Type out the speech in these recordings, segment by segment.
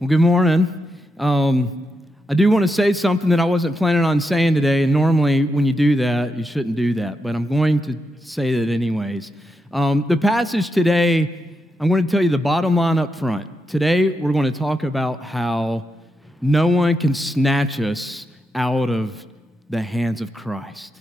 Well, good morning. Um, I do want to say something that I wasn't planning on saying today, and normally when you do that, you shouldn't do that, but I'm going to say that anyways. Um, the passage today, I'm going to tell you the bottom line up front. Today, we're going to talk about how no one can snatch us out of the hands of Christ.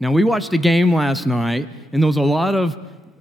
Now, we watched a game last night, and there was a lot of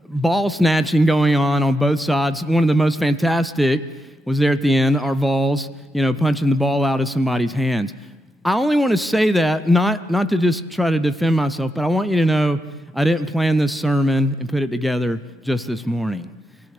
ball snatching going on on both sides. One of the most fantastic was there at the end, our Vols, you know, punching the ball out of somebody's hands. I only want to say that, not, not to just try to defend myself, but I want you to know I didn't plan this sermon and put it together just this morning,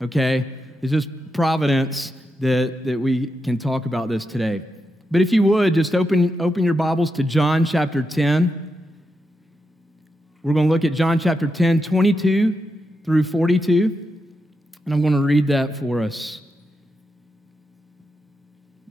okay? It's just providence that, that we can talk about this today. But if you would, just open, open your Bibles to John chapter 10. We're going to look at John chapter 10, 22 through 42. And I'm going to read that for us.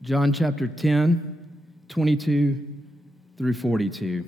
John chapter 10, 22 through 42.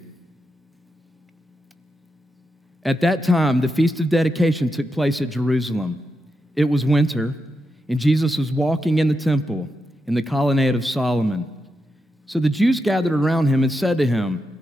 At that time, the feast of dedication took place at Jerusalem. It was winter, and Jesus was walking in the temple in the colonnade of Solomon. So the Jews gathered around him and said to him,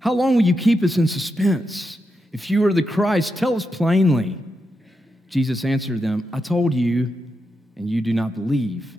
How long will you keep us in suspense? If you are the Christ, tell us plainly. Jesus answered them, I told you, and you do not believe.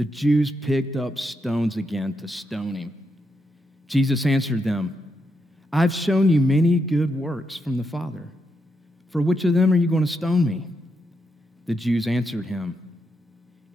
The Jews picked up stones again to stone him. Jesus answered them, I've shown you many good works from the Father. For which of them are you going to stone me? The Jews answered him,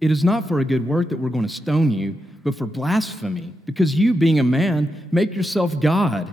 It is not for a good work that we're going to stone you but for blasphemy, because you, being a man, make yourself God.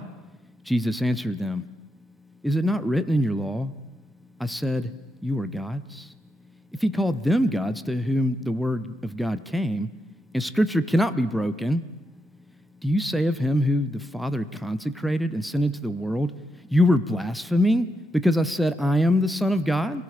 Jesus answered them, Is it not written in your law? I said, You are gods. If he called them gods to whom the word of God came, and scripture cannot be broken, do you say of him who the Father consecrated and sent into the world, You were blaspheming because I said, I am the Son of God?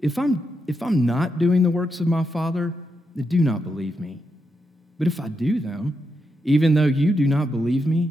If I'm, if I'm not doing the works of my Father, then do not believe me. But if I do them, even though you do not believe me,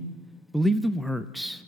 believe the works,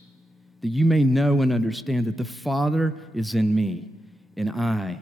that you may know and understand that the Father is in me, and I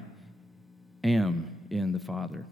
am in the Father.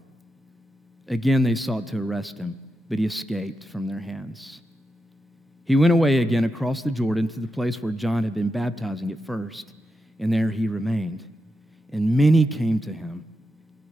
Again, they sought to arrest him, but he escaped from their hands. He went away again across the Jordan to the place where John had been baptizing at first, and there he remained. And many came to him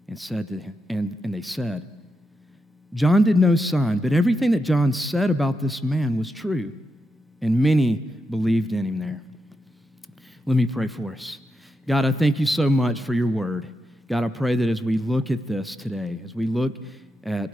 and said to him, and, and they said, John did no sign, but everything that John said about this man was true, and many believed in him there. Let me pray for us. God, I thank you so much for your word. God, I pray that as we look at this today, as we look at,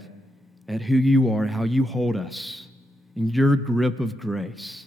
at who you are, how you hold us in your grip of grace,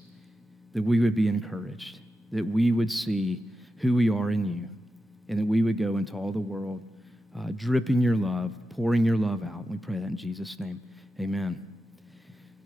that we would be encouraged, that we would see who we are in you, and that we would go into all the world uh, dripping your love, pouring your love out. We pray that in Jesus' name. Amen.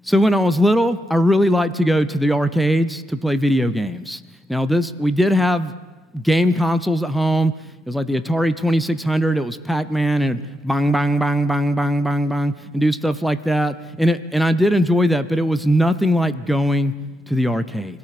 So when I was little, I really liked to go to the arcades to play video games. Now, this we did have game consoles at home. It was like the Atari 2600. It was Pac-Man and bang, bang, bang, bang, bang, bang, bang, and do stuff like that. And, it, and I did enjoy that, but it was nothing like going to the arcade.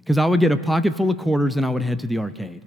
Because I would get a pocket full of quarters and I would head to the arcade.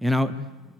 And I,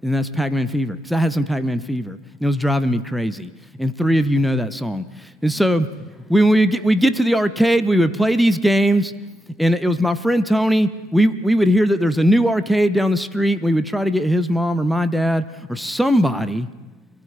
and that's Pac Man Fever, because I had some Pac Man Fever, and it was driving me crazy. And three of you know that song. And so when we get, we get to the arcade, we would play these games, and it was my friend Tony. We, we would hear that there's a new arcade down the street. We would try to get his mom or my dad or somebody,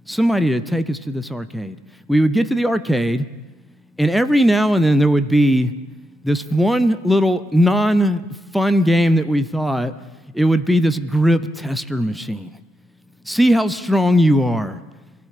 somebody to take us to this arcade. We would get to the arcade, and every now and then there would be this one little non fun game that we thought it would be this grip tester machine. See how strong you are.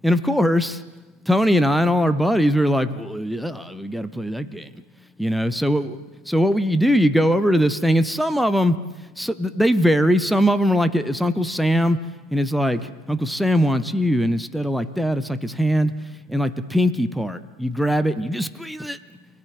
And of course, Tony and I and all our buddies we were like, well, yeah, we got to play that game. You know, so, so what you do, you go over to this thing, and some of them, so they vary. Some of them are like it's Uncle Sam and it's like, Uncle Sam wants you. And instead of like that, it's like his hand and like the pinky part. You grab it and you just squeeze it,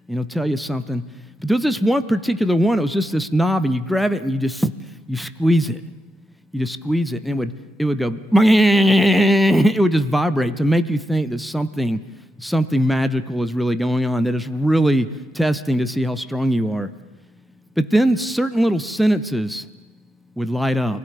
and he'll tell you something. But there was this one particular one, it was just this knob, and you grab it and you just you squeeze it. You just squeeze it, and it would it would go it would just vibrate to make you think that something something magical is really going on, that it's really testing to see how strong you are. But then certain little sentences would light up,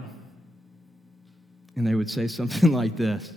and they would say something like this.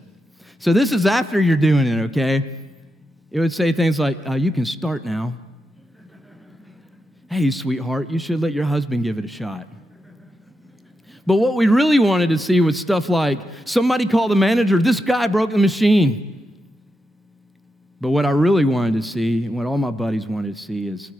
So, this is after you're doing it, okay? It would say things like, uh, You can start now. Hey, sweetheart, you should let your husband give it a shot. But what we really wanted to see was stuff like somebody called the manager, this guy broke the machine. But what I really wanted to see, and what all my buddies wanted to see, is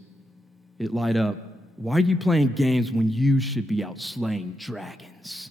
it light up. Why are you playing games when you should be out slaying dragons?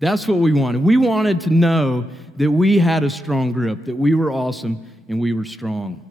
That's what we wanted. We wanted to know that we had a strong grip, that we were awesome and we were strong.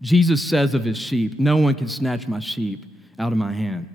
Jesus says of his sheep, No one can snatch my sheep out of my hand.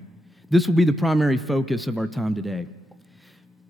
This will be the primary focus of our time today.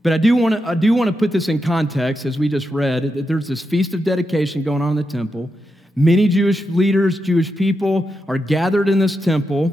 But I do want to I do want to put this in context as we just read that there's this feast of dedication going on in the temple. Many Jewish leaders, Jewish people are gathered in this temple.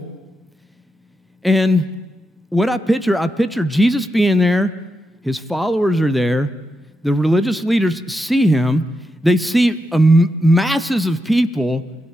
And what I picture, I picture Jesus being there, his followers are there, the religious leaders see him, they see masses of people.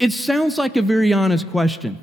It sounds like a very honest question.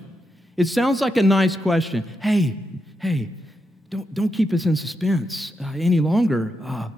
It sounds like a nice question. Hey, hey, don't, don't keep us in suspense uh, any longer. Uh,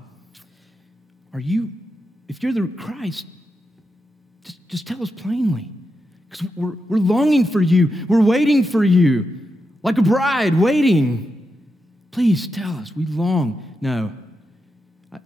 are you, if you're the Christ, just, just tell us plainly. Because we're, we're longing for you. We're waiting for you, like a bride waiting. Please tell us. We long. No,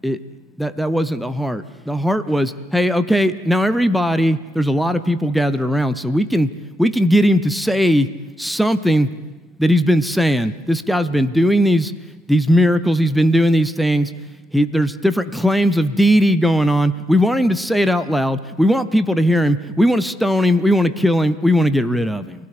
it, that, that wasn't the heart. The heart was, hey, okay, now everybody, there's a lot of people gathered around, so we can, we can get him to say something that he's been saying. This guy's been doing these, these miracles, he's been doing these things. He, there's different claims of deity going on. We want him to say it out loud. We want people to hear him. We want to stone him. We want to kill him. We want to get rid of him.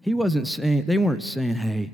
He wasn't saying, they weren't saying, hey,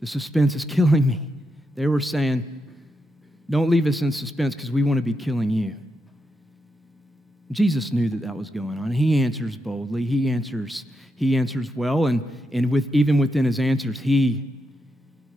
the suspense is killing me. They were saying, don't leave us in suspense because we want to be killing you. Jesus knew that that was going on. He answers boldly. He answers he answers well, and, and with, even within his answers, he,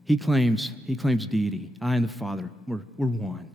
he, claims, he claims deity. I and the Father, we're, we're one.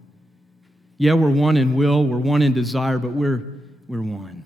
Yeah, we're one in will, we're one in desire, but we're, we're one.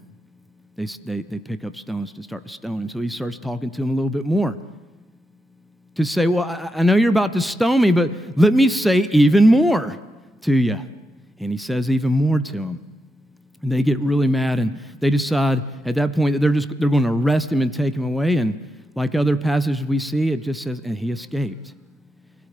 They, they, they pick up stones to start to stone him. So he starts talking to him a little bit more. To say, Well, I, I know you're about to stone me, but let me say even more to you. And he says even more to him. And they get really mad and they decide at that point that they're just they're going to arrest him and take him away. And like other passages we see, it just says, and he escaped.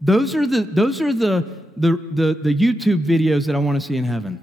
Those are the those are the the, the, the YouTube videos that I want to see in heaven.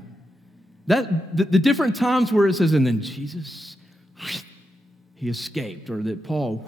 That the, the different times where it says, and then Jesus, he escaped, or that Paul,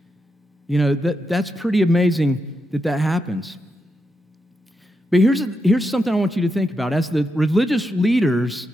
you know, that, that's pretty amazing that that happens. But here's, here's something I want you to think about. As the religious leaders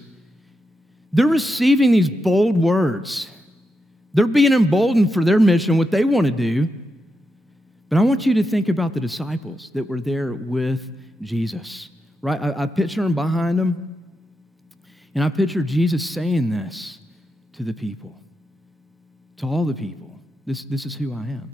they're receiving these bold words. They're being emboldened for their mission, what they want to do. But I want you to think about the disciples that were there with Jesus, right? I, I picture them behind them, and I picture Jesus saying this to the people, to all the people. This, this is who I am.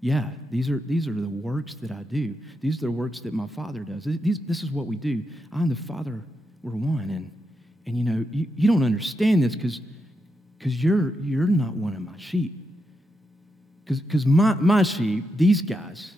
Yeah, these are, these are the works that I do. These are the works that my Father does. These, this is what we do. I and the Father, we're one. And and you know, you, you don't understand this because because you're you're not one of my sheep. Because my, my sheep, these guys.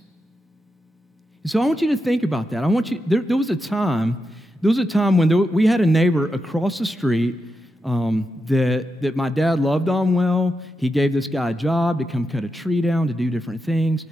So I want you to think about that. I want you, there, there was a time, there was a time when there, we had a neighbor across the street um, that, that my dad loved on well. He gave this guy a job to come cut a tree down, to do different things.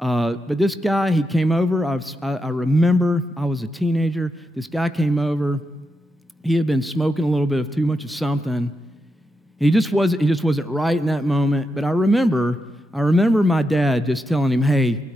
Uh, but this guy, he came over. I, I, I remember I was a teenager. This guy came over he had been smoking a little bit of too much of something. He just wasn't, he just wasn't right in that moment. But I remember, I remember my dad just telling him, hey,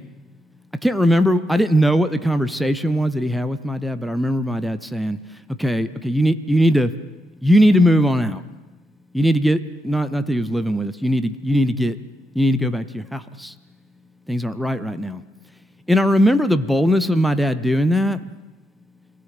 I can't remember, I didn't know what the conversation was that he had with my dad, but I remember my dad saying, okay, okay, you need, you need to, you need to move on out. You need to get, not, not that he was living with us, you need to, you need to get, you need to go back to your house. Things aren't right right now. And I remember the boldness of my dad doing that,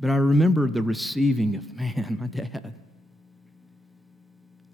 but I remember the receiving of, man, my dad.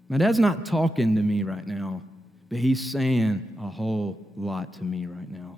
My dad's not talking to me right now, but he's saying a whole lot to me right now.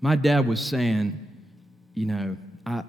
My dad was saying, you know, I,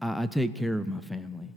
I, I take care of my family.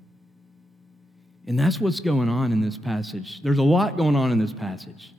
And that's what's going on in this passage. There's a lot going on in this passage.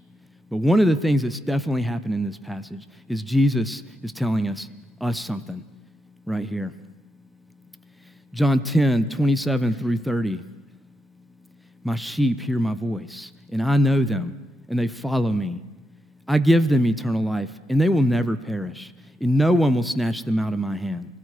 But one of the things that's definitely happened in this passage is Jesus is telling us, us something right here. John 10, 27 through 30. My sheep hear my voice, and I know them, and they follow me. I give them eternal life, and they will never perish, and no one will snatch them out of my hand.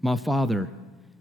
My Father,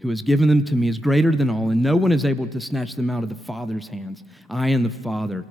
who has given them to me, is greater than all, and no one is able to snatch them out of the Father's hands. I and the Father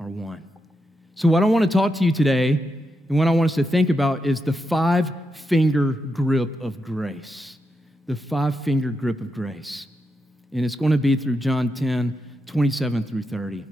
are one. So, what I want to talk to you today, and what I want us to think about, is the five finger grip of grace. The five finger grip of grace. And it's going to be through John 10, 27 through 30.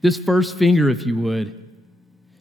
This first finger, if you would,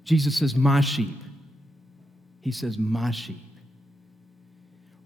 Jesus says, My sheep. He says, My sheep.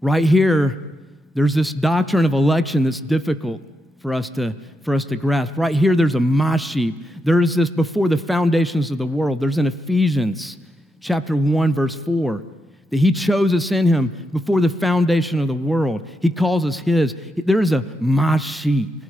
Right here, there's this doctrine of election that's difficult for us to, for us to grasp. Right here, there's a my sheep. There is this before the foundations of the world. There's in Ephesians chapter 1, verse 4, that he chose us in him before the foundation of the world. He calls us his. There is a my sheep.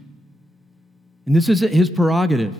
And this is his prerogative.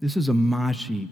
This is a my sheep.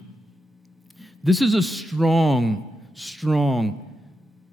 This is a strong, strong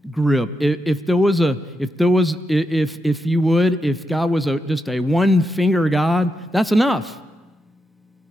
grip. If, if, there was a, if there was, if, if you would, if God was a, just a one finger God, that's enough.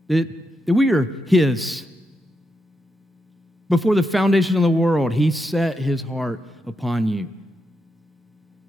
That, that we are His. Before the foundation of the world, He set His heart upon you.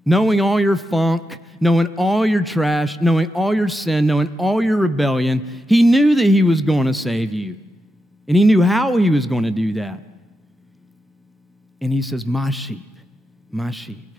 Knowing all your funk, knowing all your trash, knowing all your sin, knowing all your rebellion, He knew that He was going to save you. And He knew how He was going to do that. And He says, My sheep my sheep.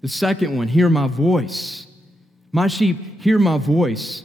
The second one, hear my voice. My sheep, hear my voice.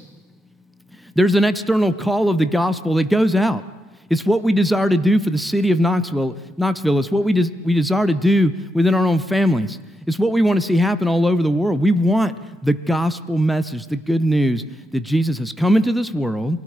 There's an external call of the gospel that goes out. It's what we desire to do for the city of Knoxville. Knoxville. It's what we, des- we desire to do within our own families. It's what we want to see happen all over the world. We want the gospel message, the good news that Jesus has come into this world.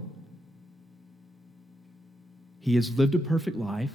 He has lived a perfect life.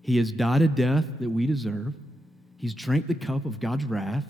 He has died a death that we deserve. He's drank the cup of God's wrath.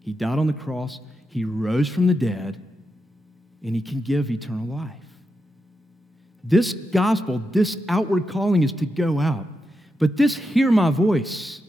He died on the cross. He rose from the dead, and he can give eternal life. This gospel, this outward calling is to go out. But this hear my voice,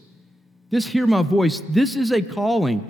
this hear my voice, this is a calling.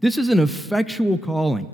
This is an effectual calling.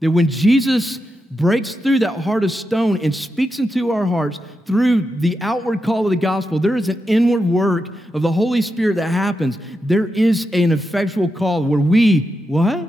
That when Jesus breaks through that heart of stone and speaks into our hearts through the outward call of the gospel, there is an inward work of the Holy Spirit that happens. There is an effectual call where we, what?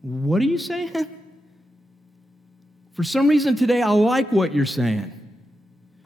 What are you saying? For some reason today, I like what you're saying.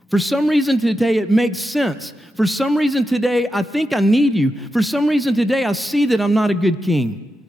For some reason today, it makes sense. For some reason today, I think I need you. For some reason today, I see that I'm not a good king.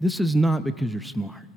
This is not because you're smart.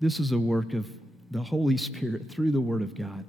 This is a work of the Holy Spirit through the Word of God.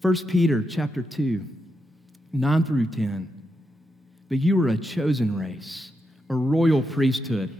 1 Peter chapter 2, 9 through 10. But you are a chosen race, a royal priesthood,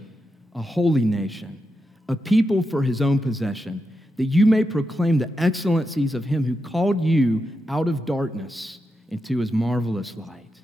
a holy nation, a people for his own possession, that you may proclaim the excellencies of him who called you out of darkness into his marvelous light.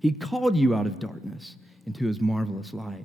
He called you out of darkness into his marvelous light.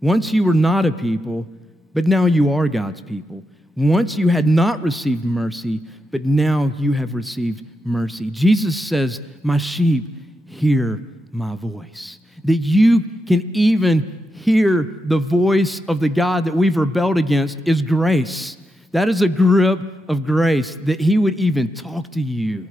Once you were not a people, but now you are God's people. Once you had not received mercy, but now you have received mercy. Jesus says, My sheep hear my voice. That you can even hear the voice of the God that we've rebelled against is grace. That is a grip of grace that He would even talk to you.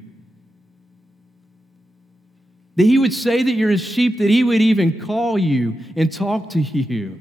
That He would say that you're His sheep, that He would even call you and talk to you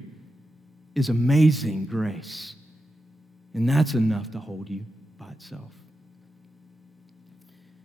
is amazing grace. And that's enough to hold you by itself.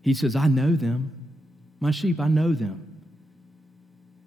He says, I know them. My sheep, I know them.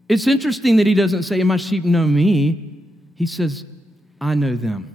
It's interesting that he doesn't say, My sheep know me. He says, I know them.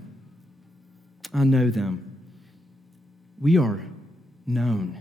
I know them. We are known.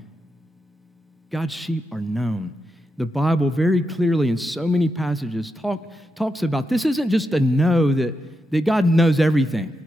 God's sheep are known. The Bible very clearly in so many passages talk, talks about this isn't just a know that, that God knows everything.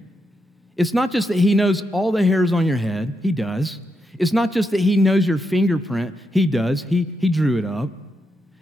It's not just that He knows all the hairs on your head, He does. It's not just that He knows your fingerprint, He does. He, he drew it up.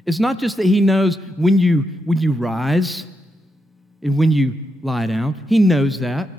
It's not just that He knows when you, when you rise and when you lie down, He knows that.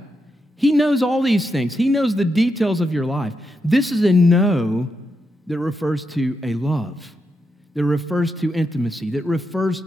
He knows all these things, He knows the details of your life. This is a know that refers to a love, that refers to intimacy, that refers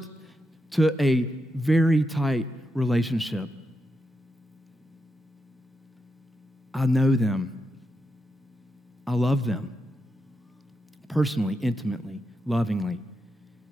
to a very tight relationship. I know them. I love them personally, intimately, lovingly.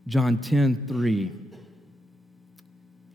John 10 3.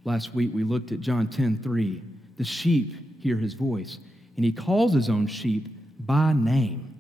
Last week we looked at John 10 3. The sheep hear his voice, and he calls his own sheep by name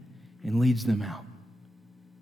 and leads them out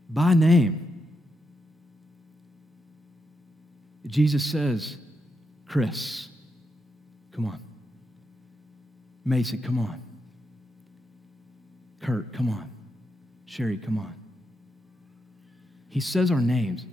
by name. Jesus says, Chris, come on. Mason, come on. Kurt, come on. Sherry, come on. He says our names,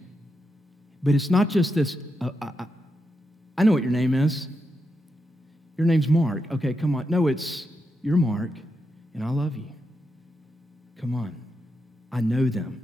but it's not just this. Uh, I, I know what your name is. Your name's Mark. Okay, come on. No, it's you're Mark, and I love you. Come on. I know them.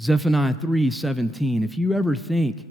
Zephaniah 3:17. If you ever think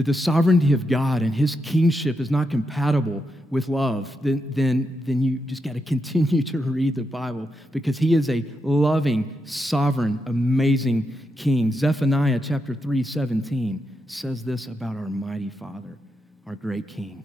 that the sovereignty of God and his kingship is not compatible with love, then, then, then you just got to continue to read the Bible because he is a loving, sovereign, amazing king. Zephaniah chapter 3, 17 says this about our mighty Father, our great King.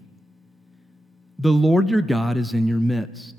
The Lord your God is in your midst,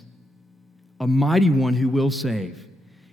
a mighty one who will save.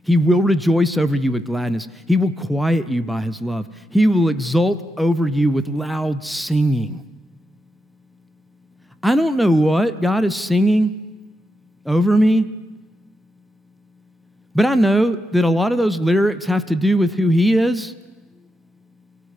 He will rejoice over you with gladness. He will quiet you by his love. He will exult over you with loud singing. I don't know what God is singing over me, but I know that a lot of those lyrics have to do with who He is,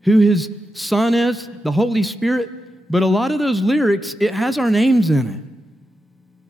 who His Son is, the Holy Spirit. But a lot of those lyrics, it has our names in it.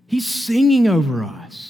He's singing over us.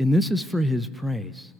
And this is for his praise.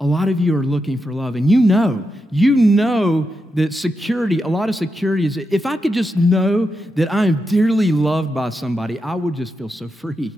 A lot of you are looking for love, and you know, you know that security, a lot of security is if I could just know that I am dearly loved by somebody, I would just feel so free.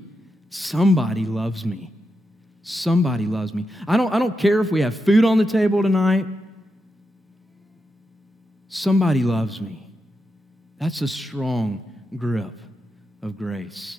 Somebody loves me. Somebody loves me. I don't, I don't care if we have food on the table tonight. Somebody loves me. That's a strong grip of grace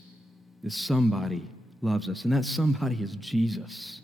is somebody loves us, and that somebody is Jesus.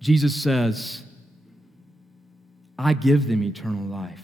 Jesus says, I give them eternal life.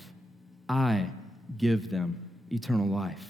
I give them eternal life.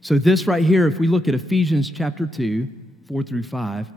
So, this right here, if we look at Ephesians chapter 2, 4 through 5,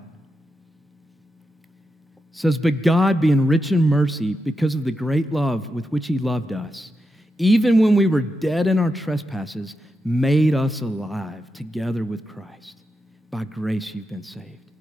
says, But God, being rich in mercy, because of the great love with which He loved us, even when we were dead in our trespasses, made us alive together with Christ. By grace, you've been saved.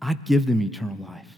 I give them eternal life.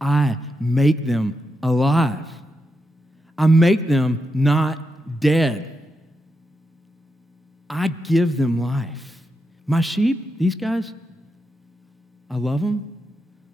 I make them alive. I make them not dead. I give them life. My sheep, these guys, I love them.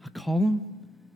I call them.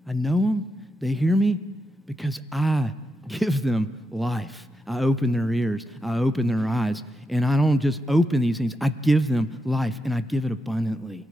I know them. They hear me because I give them life. I open their ears, I open their eyes, and I don't just open these things, I give them life and I give it abundantly.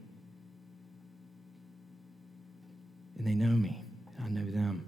And they know me, I know them.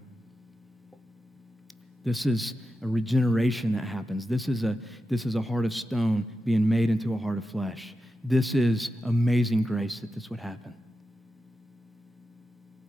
This is a regeneration that happens. This is a, this is a heart of stone being made into a heart of flesh. This is amazing grace that this would happen.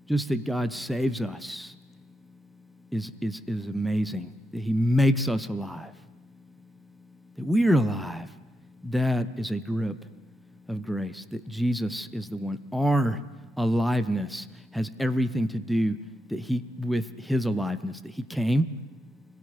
Just that God saves us is, is, is amazing that He makes us alive, that we are alive. That is a grip of grace, that Jesus is the one. Our aliveness has everything to do that he, with His aliveness, that He came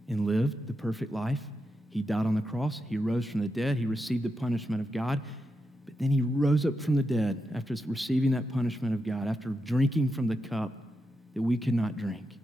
and lived the perfect life. He died on the cross. He rose from the dead. He received the punishment of God. But then he rose up from the dead after receiving that punishment of God, after drinking from the cup that we could not drink.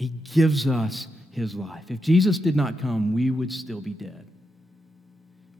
He gives us his life. If Jesus did not come, we would still be dead.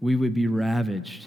We would be ravaged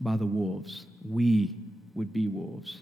by the wolves. We would be wolves.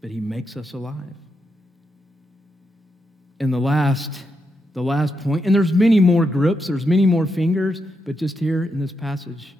But he makes us alive. And the last the last point, and there's many more grips, there's many more fingers, but just here in this passage,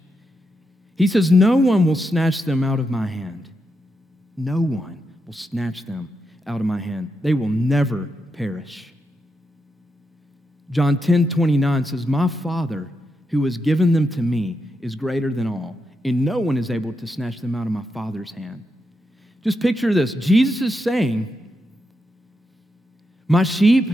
he says, No one will snatch them out of my hand. No one will snatch them out of my hand. They will never perish. John 10 29 says, My Father, who has given them to me, is greater than all, and no one is able to snatch them out of my Father's hand. Just picture this Jesus is saying, My sheep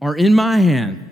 are in my hand.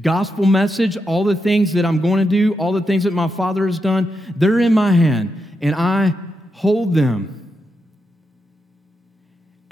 Gospel message, all the things that I'm going to do, all the things that my Father has done, they're in my hand, and I hold them.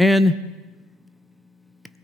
And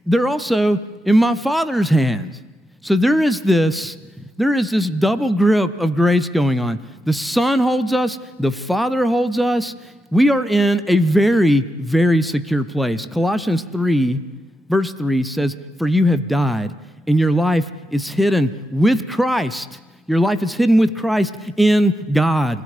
they're also in my Father's hands. So there is this there is this double grip of grace going on. The Son holds us, the Father holds us. We are in a very, very secure place. Colossians 3 Verse 3 says, For you have died, and your life is hidden with Christ. Your life is hidden with Christ in God.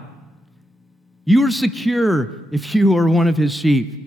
You are secure if you are one of his sheep.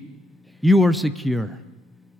You are secure.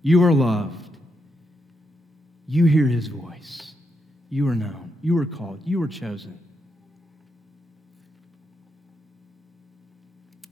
You are loved. You hear his voice. You are known. You are called. You are chosen.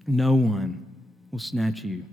No one will snatch you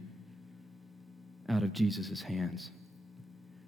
out of Jesus' hands.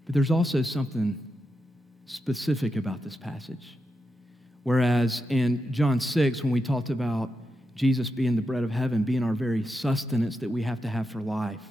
But there's also something specific about this passage. Whereas in John 6, when we talked about Jesus being the bread of heaven, being our very sustenance that we have to have for life,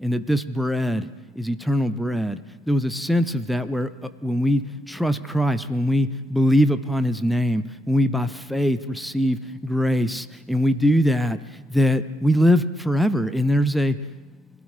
and that this bread is eternal bread, there was a sense of that where uh, when we trust Christ, when we believe upon his name, when we by faith receive grace, and we do that, that we live forever. And there's a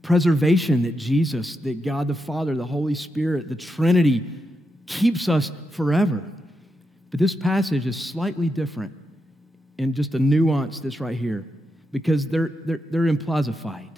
preservation that Jesus, that God the Father, the Holy Spirit, the Trinity keeps us forever. But this passage is slightly different in just a nuance that's right here because there, there, there implies a fight.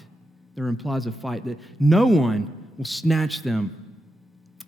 There implies a fight that no one will snatch them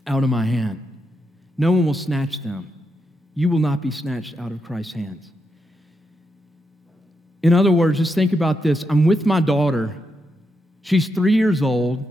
out of my hand. No one will snatch them. You will not be snatched out of Christ's hands. In other words, just think about this. I'm with my daughter She's three years old.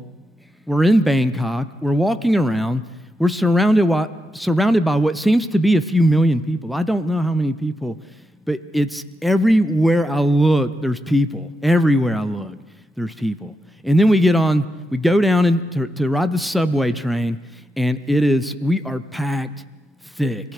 We're in Bangkok. We're walking around. We're surrounded, surrounded by what seems to be a few million people. I don't know how many people, but it's everywhere I look, there's people. Everywhere I look, there's people. And then we get on, we go down and to, to ride the subway train, and it is, we are packed thick.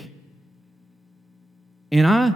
And I,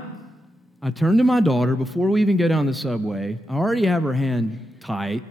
I turn to my daughter before we even go down the subway. I already have her hand tight.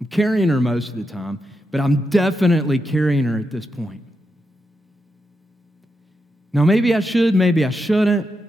I'm carrying her most of the time, but I'm definitely carrying her at this point. Now, maybe I should, maybe I shouldn't.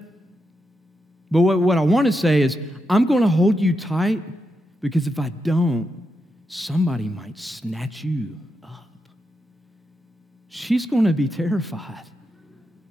But what, what I want to say is, I'm going to hold you tight because if I don't, somebody might snatch you up. She's going to be terrified.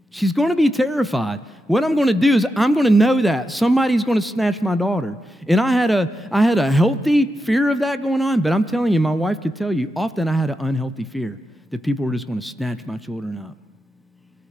She's going to be terrified. What I'm going to do is I'm going to know that somebody's going to snatch my daughter. And I had a I had a healthy fear of that going on, but I'm telling you my wife could tell you often I had an unhealthy fear that people were just going to snatch my children up.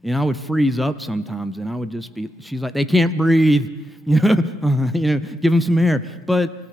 And I would freeze up sometimes and I would just be she's like they can't breathe, you know, you know, give them some air. But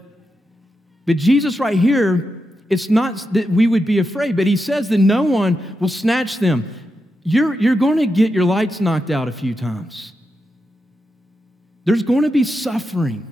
but Jesus right here it's not that we would be afraid, but he says that no one will snatch them you're, you're going to get your lights knocked out a few times. There's going to be suffering.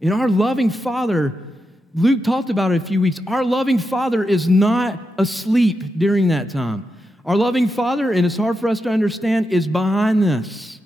And our loving Father, Luke talked about it a few weeks, our loving Father is not asleep during that time. Our loving Father, and it's hard for us to understand, is behind this.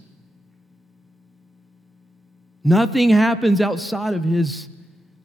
Nothing happens outside of His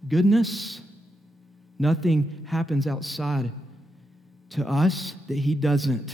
goodness. Nothing happens outside to us that He doesn't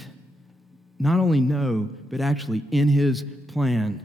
not only know, but actually in his plan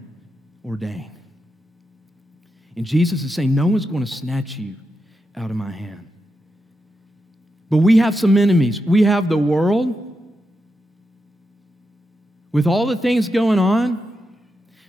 ordain. And Jesus is saying, No one's going to snatch you out of my hand. But we have some enemies. We have the world with all the things going on.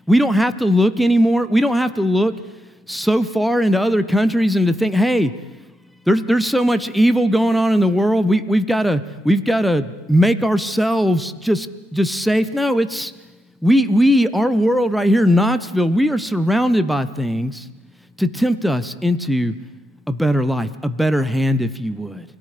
We don't have to look anymore. We don't have to look so far into other countries and to think, hey, There's, there's so much evil going on in the world. We, we've got to we've got to make ourselves just, just safe. No, it's we, we, our world right here, Knoxville, we are surrounded by things to tempt us into a better life, a better hand, if you would.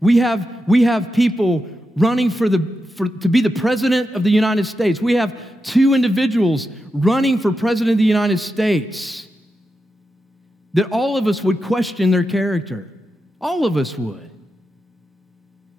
We have, we have people running for the, for, to be the president of the United States. We have two individuals running for president of the United States that all of us would question their character. All of us would.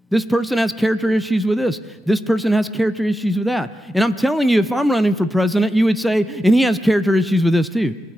This person has character issues with this. This person has character issues with that. And I'm telling you, if I'm running for president, you would say, and he has character issues with this too.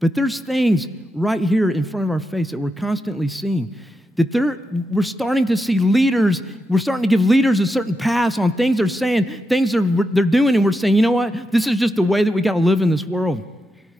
But there's things right here in front of our face that we're constantly seeing. That they're, we're starting to see leaders, we're starting to give leaders a certain pass on things they're saying, things they're, they're doing, and we're saying, you know what? This is just the way that we got to live in this world.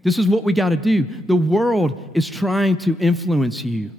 This is what we got to do. The world is trying to influence you,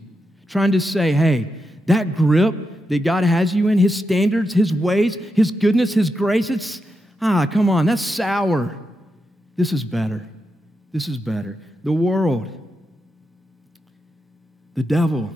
trying to say, hey, that grip that God has you in, His standards, His ways, His goodness, His grace, it's, ah, come on, that's sour. This is better. This is better. The world, the devil,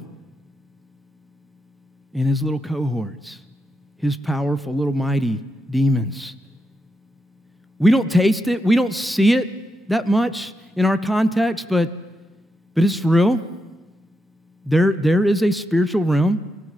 and his little cohorts, his powerful little mighty demons. We don't taste it, we don't see it that much in our context, but, but it's real. There, there is a spiritual realm.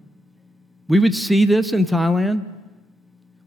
We would see this in Thailand.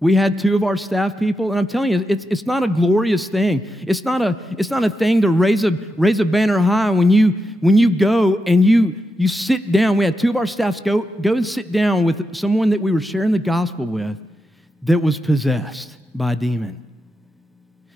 We had two of our staff people, and I'm telling you, it's, it's not a glorious thing. It's not a, it's not a thing to raise a, raise a banner high when you, when you go and you, you sit down. We had two of our staffs go, go and sit down with someone that we were sharing the gospel with that was possessed by a demon.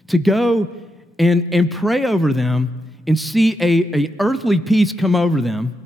To go and, and pray over them and see a, a earthly peace come over them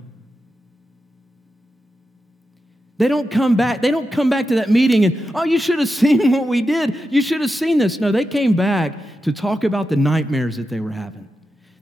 They don't come back. They don't come back to that meeting and, oh, you should have seen what we did. You should have seen this. No, they came back to talk about the nightmares that they were having.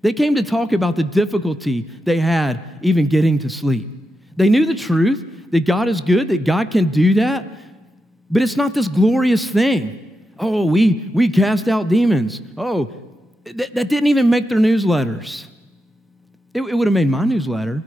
They came to talk about the difficulty they had even getting to sleep. They knew the truth that God is good, that God can do that, but it's not this glorious thing. Oh, we, we cast out demons. Oh, th- that didn't even make their newsletters. It, it would have made my newsletter.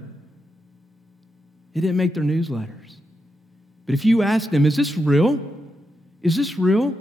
It didn't make their newsletters. But if you ask them, is this real? Is this real?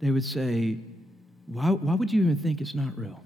They would say, why, why would you even think it's not real?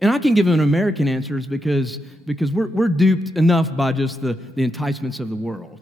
And I can give them American answers because, because we're, we're duped enough by just the, the enticements of the world.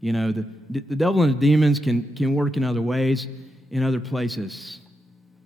You know, the, the devil and the demons can, can work in other ways, in other places.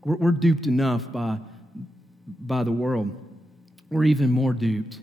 We're, we're duped enough by, by the world. We're even more duped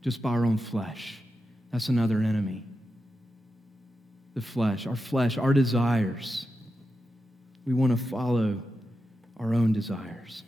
just by our own flesh. That's another enemy the flesh, our flesh, our desires. We want to follow our own desires.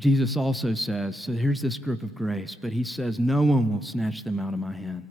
Jesus also says, so here's this group of grace, but he says, no one will snatch them out of my hand.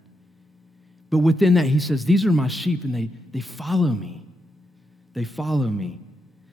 But within that, he says, these are my sheep and they, they follow me. They follow me.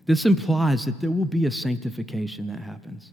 This implies that there will be a sanctification that happens.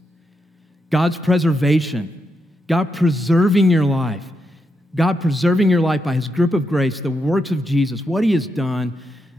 God's preservation, God preserving your life, God preserving your life by his grip of grace, the works of Jesus, what he has done,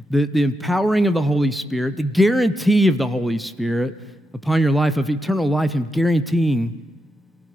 the, the empowering of the Holy Spirit, the guarantee of the Holy Spirit upon your life, of eternal life, him guaranteeing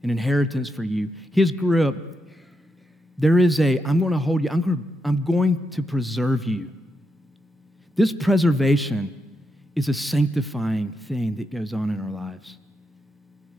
an inheritance for you. His grip, there is a, I'm going to hold you, I'm going to, I'm going to preserve you. This preservation is a sanctifying thing that goes on in our lives.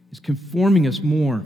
It's conforming us more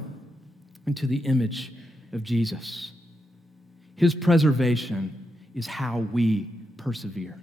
into the image of Jesus. His preservation is how we persevere.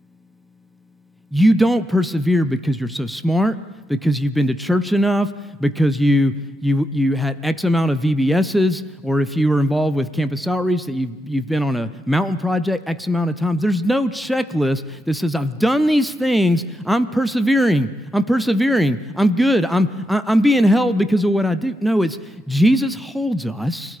You don't persevere because you're so smart, because you've been to church enough, because you, you, you had X amount of VBSs, or if you were involved with campus outreach, that you've, you've been on a mountain project X amount of times. There's no checklist that says, I've done these things, I'm persevering, I'm persevering, I'm good, I'm, I'm being held because of what I do. No, it's Jesus holds us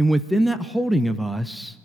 and within that holding of us,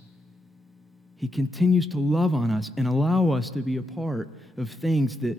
he continues to love on us and allow us to be a part of things that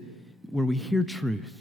where we hear truth,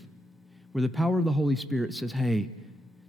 where the power of the Holy Spirit says, hey,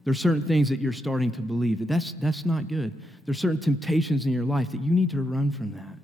there's certain things that you're starting to believe that that's, that's not good. There's certain temptations in your life that you need to run from that.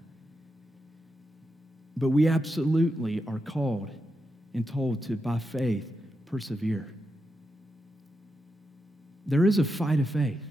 But we absolutely are called and told to, by faith, persevere. There is a fight of faith.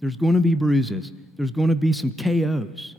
There's going to be bruises, there's going to be some KOs.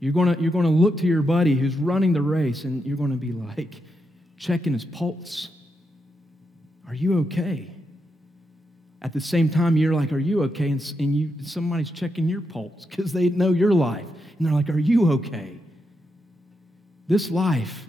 You're going to, you're going to look to your buddy who's running the race and you're going to be like checking his pulse. Are you okay? At the same time, you're like, Are you okay? And, and you, somebody's checking your pulse because they know your life. And they're like, Are you okay? This life,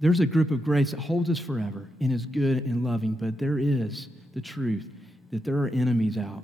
there's a group of grace that holds us forever and is good and loving, but there is the truth that there are enemies out.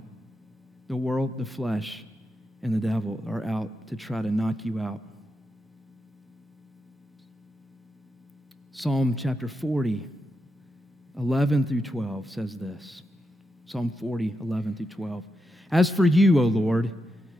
The world, the flesh, and the devil are out to try to knock you out. Psalm chapter 40, 11 through 12 says this. Psalm 40, 11 through 12. As for you, O Lord,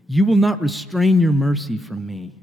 you will not restrain your mercy from me.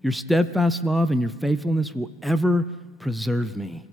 Your steadfast love and your faithfulness will ever preserve me.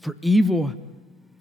For evil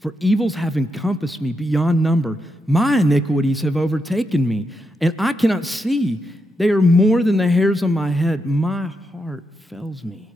for evils have encompassed me beyond number. My iniquities have overtaken me, and I cannot see. They are more than the hairs on my head. My heart fails me.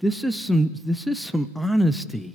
This is some, this is some honesty.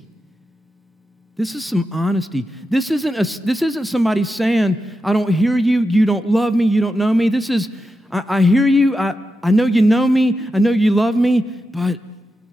This is some honesty. This isn't, a, this isn't somebody saying, I don't hear you, you don't love me, you don't know me. This is, I, I hear you, I, I know you know me, I know you love me, but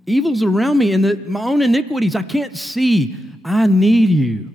Evil's around me and the, my own iniquities. I can't see. I need you.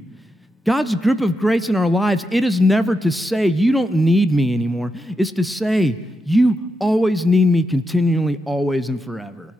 God's grip of grace in our lives, it is never to say, You don't need me anymore. It's to say, You always need me continually, always, and forever.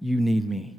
You need me.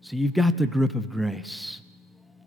So you've got the grip of grace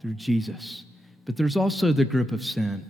through Jesus, but there's also the grip of sin.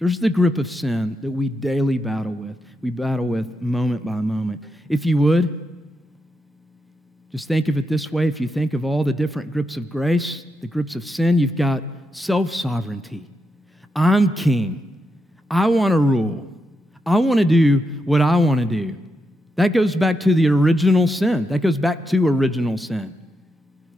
There's the grip of sin that we daily battle with. We battle with moment by moment. If you would, just think of it this way if you think of all the different grips of grace, the grips of sin, you've got self sovereignty. I'm king. I want to rule. I want to do what I want to do. That goes back to the original sin. That goes back to original sin.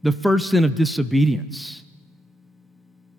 The first sin of disobedience.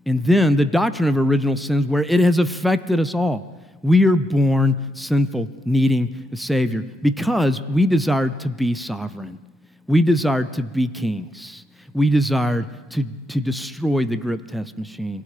And then the doctrine of original sins, where it has affected us all. We are born sinful, needing a Savior because we desired to be sovereign. We desired to be kings. We desired to, to destroy the grip test machine,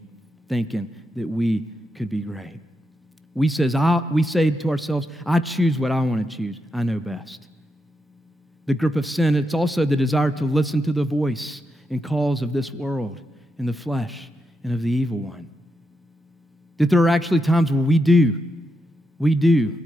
thinking that we could be great. We, says, I, we say to ourselves, I choose what I want to choose. I know best. The grip of sin, it's also the desire to listen to the voice and calls of this world and the flesh and of the evil one. That there are actually times where we do, we do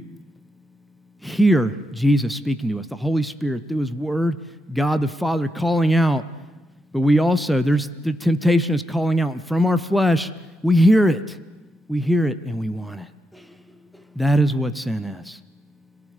hear Jesus speaking to us, the Holy Spirit through His Word, God the Father calling out. But we also, there's the temptation is calling out. And from our flesh, we hear it. We hear it and we want it. That is what sin is.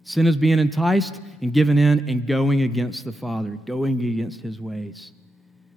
Sin is being enticed and given in and going against the Father, going against His ways.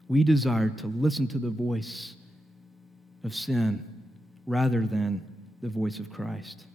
We desire to listen to the voice of sin rather than the voice of Christ.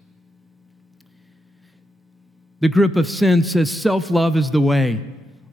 The grip of sin says self love is the way.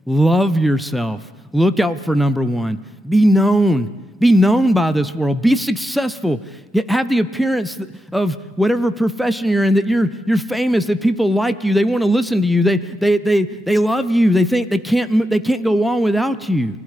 Love yourself. Look out for number one. Be known. Be known by this world. Be successful. Have the appearance of whatever profession you're in, that you're, you're famous, that people like you. They want to listen to you. They, they, they, they love you. They think they can't, they can't go on without you.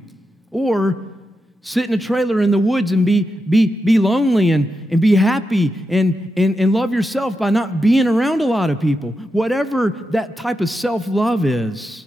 Or sit in a trailer in the woods and be, be, be lonely and, and be happy and, and, and love yourself by not being around a lot of people. Whatever that type of self love is,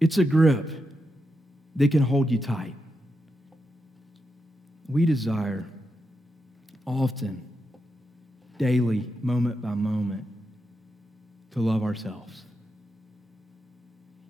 it's a grip that can hold you tight. We desire often, daily, moment by moment, to love ourselves.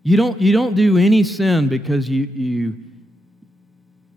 You don't, you don't do any sin because you, you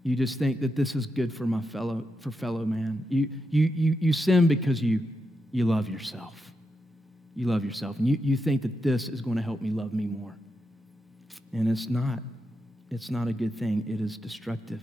you just think that this is good for my fellow for fellow man. You you you, you sin because you you love yourself. You love yourself. And you, you think that this is going to help me love me more. And it's not. It's not a good thing. It is destructive.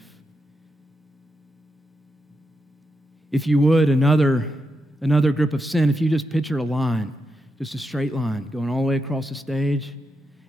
If you would, another, another grip of sin, if you just picture a line, just a straight line going all the way across the stage,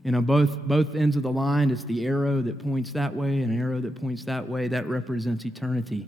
and know, both, both ends of the line, it's the arrow that points that way and an arrow that points that way. That represents eternity.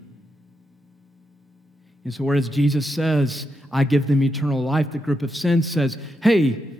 And so, whereas Jesus says, I give them eternal life, the group of sin says, hey,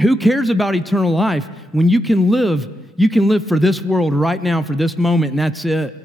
Who cares about eternal life when you can live, you can live for this world right now, for this moment, and that's it.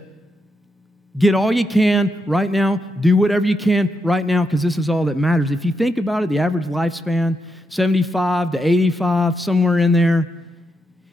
Get all you can right now, do whatever you can right now, because this is all that matters. If you think about it, the average lifespan, 75 to 85, somewhere in there.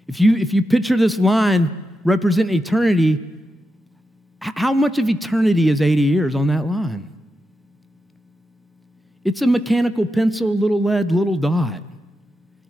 If you, if you picture this line representing eternity, how much of eternity is 80 years on that line? It's a mechanical pencil, little lead, little dot.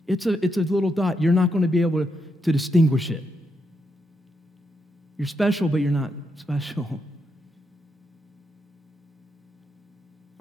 It's a, it's a little dot. You're not going to be able to, to distinguish it. You're special, but you're not special.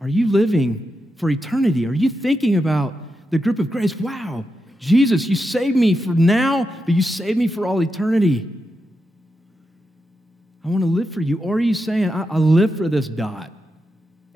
Are you living for eternity? Are you thinking about the group of grace? Wow, Jesus, you saved me for now, but you saved me for all eternity. I want to live for you. Or are you saying, I, I live for this dot?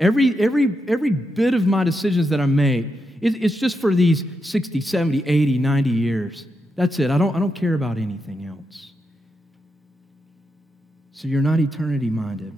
Every, every, every bit of my decisions that I make, it, it's just for these 60, 70, 80, 90 years. That's it. I don't, I don't care about anything else. So you're not eternity minded.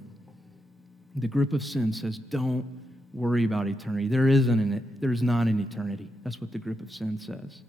The group of sin says, don't worry about eternity. There isn't an. There's not an eternity. That's what the grip of sin says.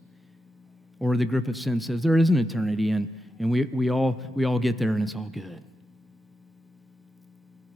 Or the grip of sin says there is an eternity, and, and we, we, all, we all get there and it's all good.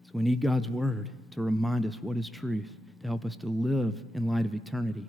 So we need God's word to remind us what is truth, to help us to live in light of eternity,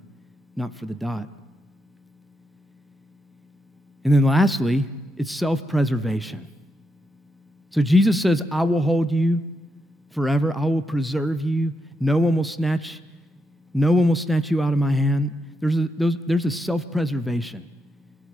not for the dot. And then lastly, it's self preservation. So Jesus says, I will hold you forever, I will preserve you. No one will snatch, no one will snatch you out of my hand. There's a, those, there's a self-preservation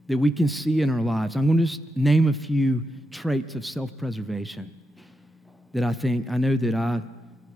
that we can see in our lives. I'm going to just name a few traits of self-preservation that I think I know that I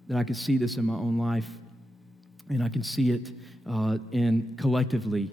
that I can see this in my own life, and I can see it uh, in collectively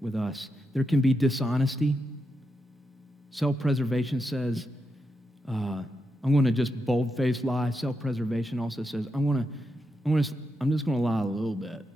with us. There can be dishonesty. Self-preservation says, uh, "I'm going to just bold-faced lie." Self-preservation also says, "I'm going to I'm, gonna, I'm just going to lie a little bit.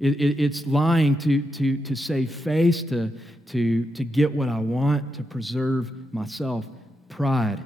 It, it, it's lying to, to, to save face, to, to, to get what I want, to preserve myself. Pride,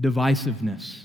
divisiveness.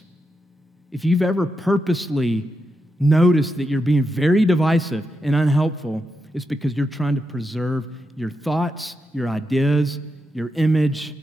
If you've ever purposely noticed that you're being very divisive and unhelpful, it's because you're trying to preserve your thoughts, your ideas, your image,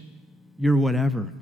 your whatever.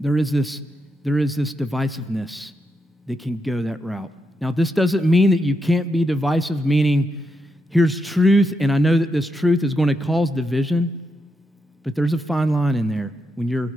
There is this there is this divisiveness that can go that route. Now, this doesn't mean that you can't be divisive, meaning here's truth, and I know that this truth is going to cause division, but there's a fine line in there when you're,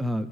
uh,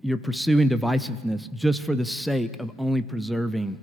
you're pursuing divisiveness just for the sake of only preserving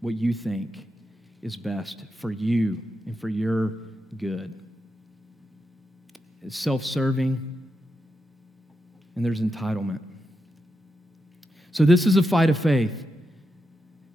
what you think is best for you and for your good. It's self serving, and there's entitlement. So, this is a fight of faith.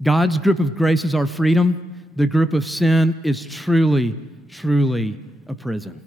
God's grip of grace is our freedom. The grip of sin is truly, truly a prison.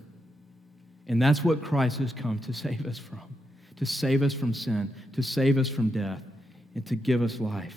And that's what Christ has come to save us from to save us from sin, to save us from death, and to give us life.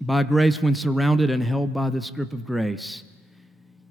By grace, when surrounded and held by this grip of grace,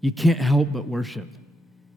you can't help but worship.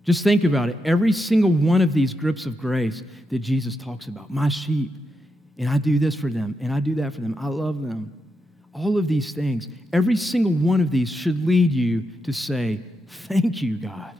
Just think about it. Every single one of these groups of grace that Jesus talks about, my sheep, and I do this for them, and I do that for them, I love them. All of these things, every single one of these should lead you to say, Thank you, God.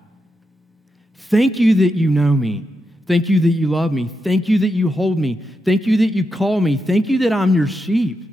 Thank you that you know me. Thank you that you love me. Thank you that you hold me. Thank you that you call me. Thank you that I'm your sheep.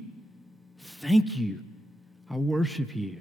Thank you. I worship you.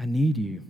I need you.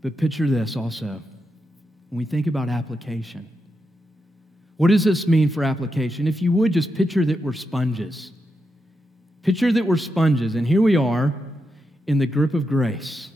But picture this also when we think about application. What does this mean for application? If you would just picture that we're sponges. Picture that we're sponges, and here we are in the grip of grace.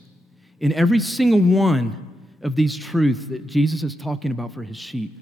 In every single one of these truths that Jesus is talking about for his sheep,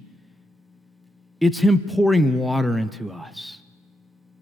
it's him pouring water into us.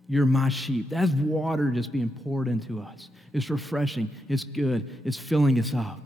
You're my sheep. That's water just being poured into us. It's refreshing, it's good, it's filling us up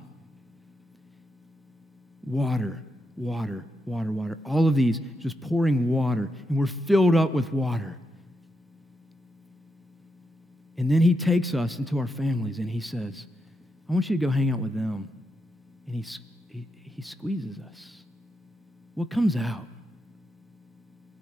water, water, water, water. All of these just pouring water, and we're filled up with water. And then he takes us into our families and he says, I want you to go hang out with them. And he, he, he squeezes us. What comes out?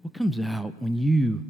What comes out when you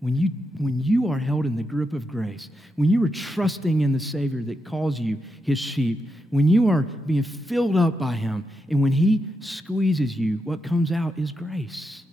when you, when you are held in the grip of grace, when you are trusting in the Savior that calls you his sheep, when you are being filled up by him, and when he squeezes you, what comes out is grace.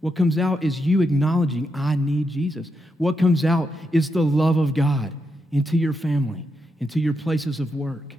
What comes out is you acknowledging, I need Jesus. What comes out is the love of God into your family, into your places of work.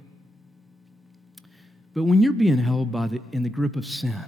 But when you're being held by the, in the grip of sin,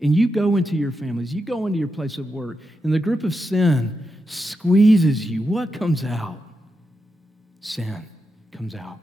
and you go into your families, you go into your place of work, and the grip of sin squeezes you, what comes out? Sin comes out.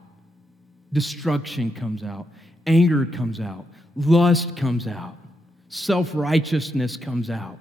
Destruction comes out. Anger comes out. Lust comes out. Self righteousness comes out.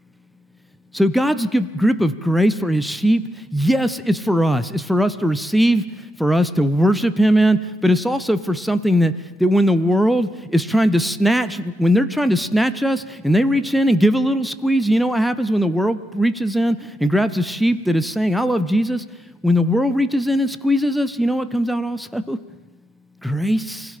So, God's grip of grace for his sheep, yes, it's for us. It's for us to receive for us to worship Him in, but it's also for something that, that when the world is trying to snatch, when they're trying to snatch us and they reach in and give a little squeeze, you know what happens when the world reaches in and grabs a sheep that is saying, I love Jesus? When the world reaches in and squeezes us, you know what comes out also? Grace,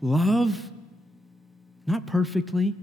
love, not perfectly,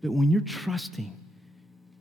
but when you're trusting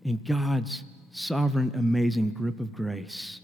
in God's sovereign, amazing grip of grace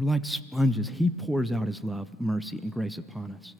we're like sponges. He pours out his love, mercy, and grace upon us.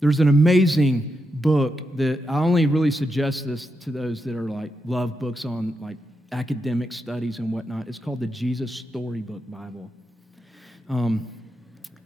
There's an amazing book that I only really suggest this to those that are like love books on like academic studies and whatnot. It's called the Jesus Storybook Bible. Um,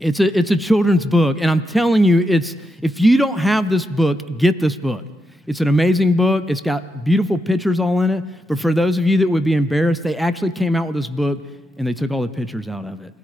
it's a, it's a children's book, and I'm telling you, it's if you don't have this book, get this book. It's an amazing book. It's got beautiful pictures all in it. But for those of you that would be embarrassed, they actually came out with this book and they took all the pictures out of it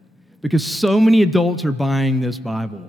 because so many adults are buying this Bible.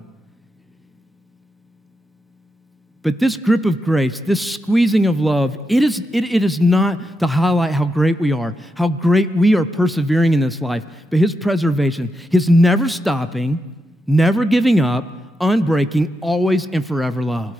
But this grip of grace, this squeezing of love, it is, it, it is not to highlight how great we are, how great we are persevering in this life, but His preservation, His never stopping, never giving up, unbreaking, always and forever love.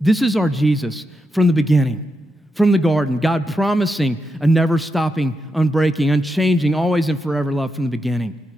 This is our Jesus from the beginning from the garden, God promising a never stopping, unbreaking, unchanging, always and forever love from the beginning.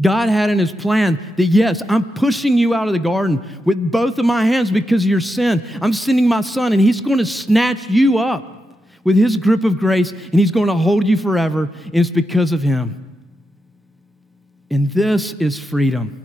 God had in his plan that, yes, I'm pushing you out of the garden with both of my hands because of your sin. I'm sending my son, and he's going to snatch you up with his grip of grace, and he's going to hold you forever, and it's because of him. And this is freedom.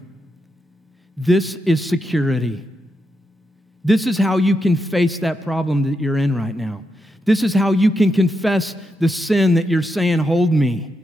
This is security. This is how you can face that problem that you're in right now. This is how you can confess the sin that you're saying, Hold me.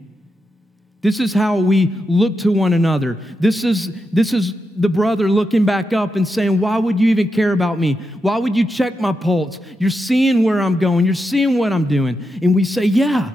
This is how we look to one another. This is, this is the brother looking back up and saying, Why would you even care about me? Why would you check my pulse? You're seeing where I'm going, you're seeing what I'm doing. And we say, Yeah,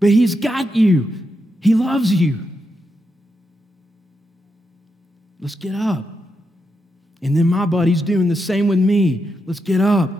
but he's got you, he loves you. Let's get up. And then my buddy's doing the same with me. Let's get up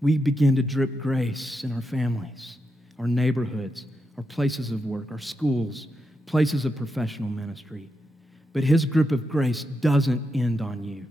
we begin to drip grace in our families, our neighborhoods, our places of work, our schools, places of professional ministry. But his grip of grace doesn't end on you.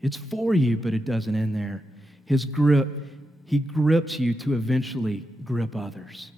It's for you, but it doesn't end there. His grip, he grips you to eventually grip others.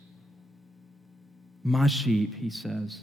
My sheep, he says,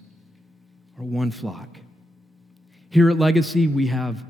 are one flock. Here at Legacy, we have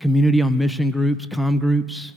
community on mission groups, com groups.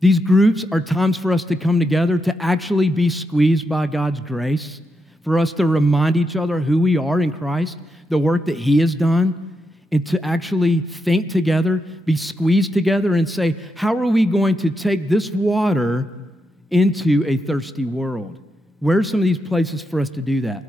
These groups are times for us to come together to actually be squeezed by God's grace, for us to remind each other who we are in Christ, the work that He has done, and to actually think together, be squeezed together, and say, How are we going to take this water into a thirsty world? Where are some of these places for us to do that?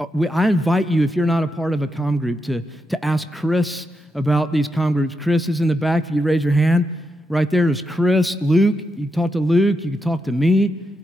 Uh, I invite you, if you're not a part of a com group, to, to ask Chris about these com groups. Chris is in the back. If you raise your hand, right there is Chris, Luke. You talk to Luke, you can talk to me.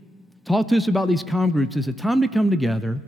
Talk to us about these com groups. It's a time to come together.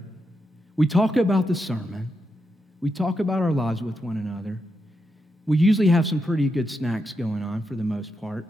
We talk about the sermon, we talk about our lives with one another. We usually have some pretty good snacks going on for the most part.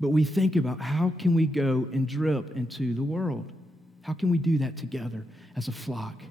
But we think about how can we go and drip into the world? How can we do that together as a flock?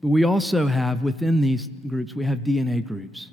But we also have within these groups, we have DNA groups.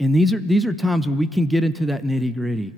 And these are, these are times where we can get into that nitty gritty.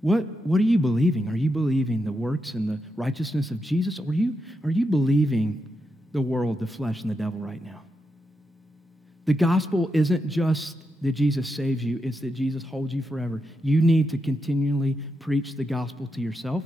What, what are you believing? Are you believing the works and the righteousness of Jesus? Or are you, are you believing the world, the flesh, and the devil right now? The gospel isn't just that Jesus saves you, it's that Jesus holds you forever. You need to continually preach the gospel to yourself.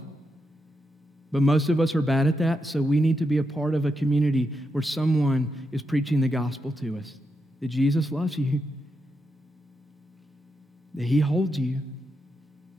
But most of us are bad at that, so we need to be a part of a community where someone is preaching the gospel to us that Jesus loves you, that He holds you,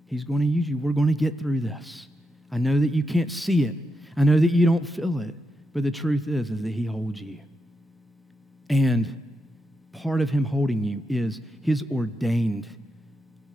He's going to use you. We're going to get through this. I know that you can't see it, I know that you don't feel it, but the truth is, is that He holds you. And part of Him holding you is His ordained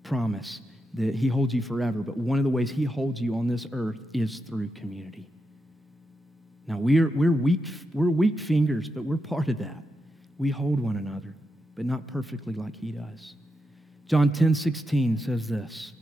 promise that He holds you forever. But one of the ways He holds you on this earth is through community. Now, we're, we're, weak, we're weak fingers, but we're part of that. We hold one another, but not perfectly like He does. John 10 16 says this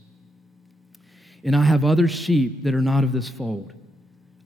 And I have other sheep that are not of this fold.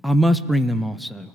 I must bring them also,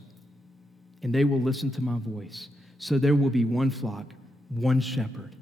and they will listen to my voice. So there will be one flock, one shepherd.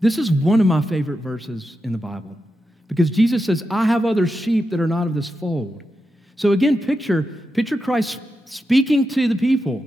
This is one of my favorite verses in the Bible because Jesus says, I have other sheep that are not of this fold. So again, picture, picture Christ speaking to the people.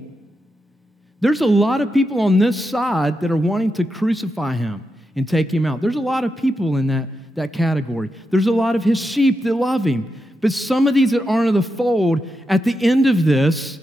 There's a lot of people on this side that are wanting to crucify him and take him out. There's a lot of people in that, that category. There's a lot of his sheep that love him. But some of these that aren't of the fold, at the end of this,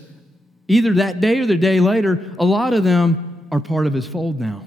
either that day or the day later, a lot of them are part of his fold now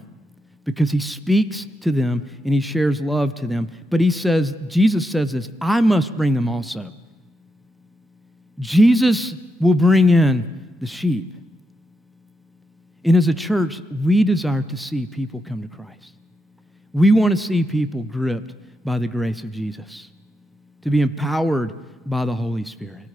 because he speaks to them and he shares love to them. But he says, Jesus says this I must bring them also. Jesus will bring in the sheep. And as a church, we desire to see people come to Christ. We want to see people gripped by the grace of Jesus, to be empowered by the Holy Spirit,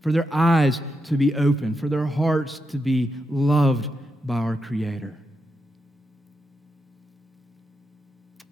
for their eyes to be open, for their hearts to be loved by our Creator.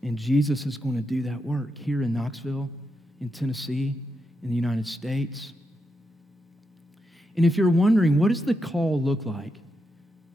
And Jesus is going to do that work here in Knoxville, in Tennessee, in the United States. And if you're wondering, what does the call look like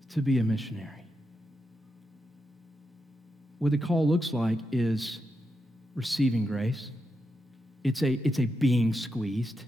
to be a missionary? What the call looks like is receiving grace. It's a, it's a being squeezed.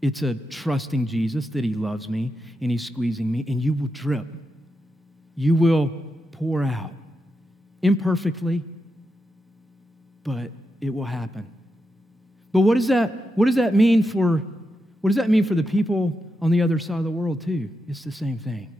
It's a trusting Jesus that he loves me and he's squeezing me, and you will drip. You will pour out imperfectly, but it will happen. But what does that, what does that mean for what does that mean for the people on the other side of the world too? It's the same thing.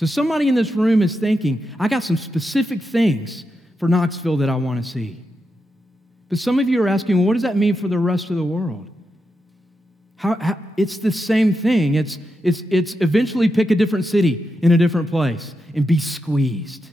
So somebody in this room is thinking, I got some specific things for Knoxville that I want to see. But some of you are asking, well, what does that mean for the rest of the world? How, how, it's the same thing. It's, it's, it's eventually pick a different city in a different place and be squeezed.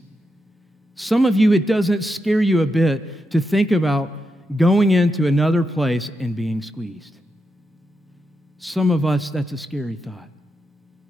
Some of you, it doesn't scare you a bit to think about going into another place and being squeezed. Some of us, that's a scary thought.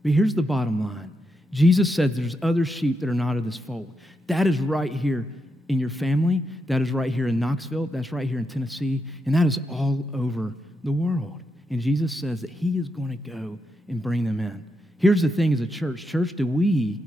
But here's the bottom line Jesus said there's other sheep that are not of this fold. That is right here in your family. That is right here in Knoxville. That's right here in Tennessee. And that is all over the world. And Jesus says that He is going to go and bring them in. Here's the thing as a church church, do we,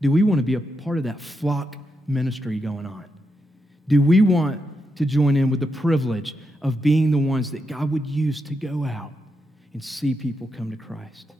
do we want to be a part of that flock ministry going on? Do we want to join in with the privilege of being the ones that God would use to go out and see people come to Christ?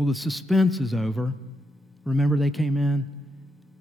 Well, the suspense is over. Remember, they came in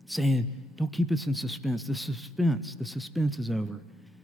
saying, Don't keep us in suspense. The suspense, the suspense is over.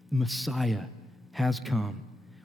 The Messiah has come.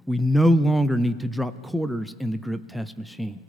We no longer need to drop quarters in the grip test machine.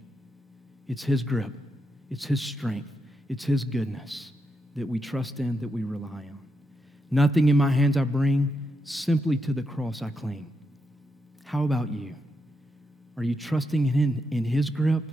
It's His grip, it's His strength, it's His goodness that we trust in, that we rely on. Nothing in my hands I bring, simply to the cross I cling. How about you? Are you trusting in, in His grip,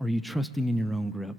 are you trusting in your own grip?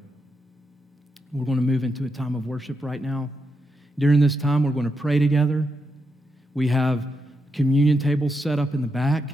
We're going to move into a time of worship right now. During this time, we're going to pray together. We have communion tables set up in the back.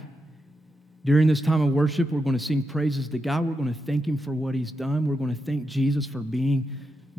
During this time of worship, we're going to sing praises to God. We're going to thank Him for what He's done. We're going to thank Jesus for being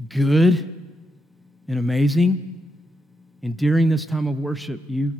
good and amazing. And during this time of worship, you,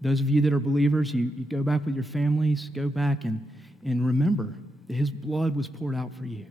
those of you that are believers, you, you go back with your families, go back and, and remember His blood was poured out for you.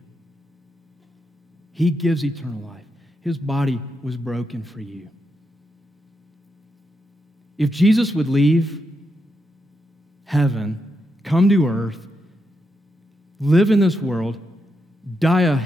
He gives eternal life. His body was broken for you. If Jesus would leave heaven come to earth, live in this world, die a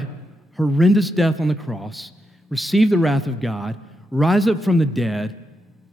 horrendous death on the cross, receive the wrath of God, rise up from the dead,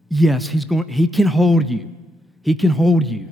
yes, he's going, he can hold you. He can hold you.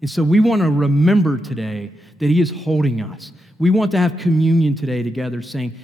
And so we want to remember today that he is holding us. We want to have communion today together, saying,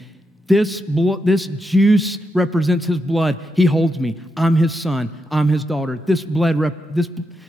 this, blood, this juice represents his blood. He holds me. I'm his son. I'm his daughter. This, blood rep- this,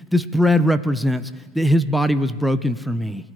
this bread represents that his body was broken for me.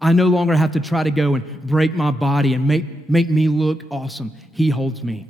I no longer have to try to go and break my body and make, make me look awesome. He holds me.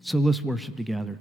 So let's worship together.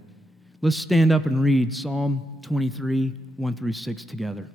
Let's stand up and read Psalm 23, 1 through 6 together.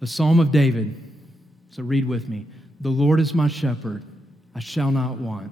A psalm of David. So read with me. The Lord is my shepherd, I shall not want.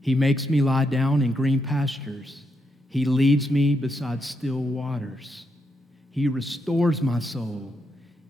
He makes me lie down in green pastures. He leads me beside still waters. He restores my soul.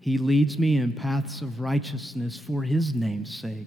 He leads me in paths of righteousness for his name's sake.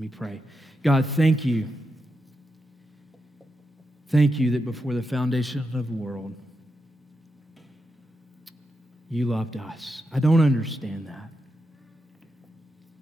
Let me pray. God, thank you. Thank you that before the foundation of the world, you loved us. I don't understand that.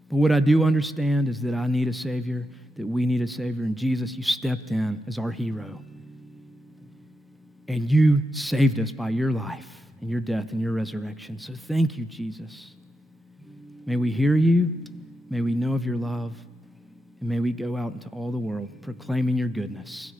But what I do understand is that I need a Savior, that we need a Savior, and Jesus, you stepped in as our hero. And you saved us by your life and your death and your resurrection. So thank you, Jesus. May we hear you, may we know of your love, and may we go out into all the world proclaiming your goodness.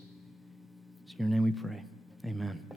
It's your name we pray. Amen.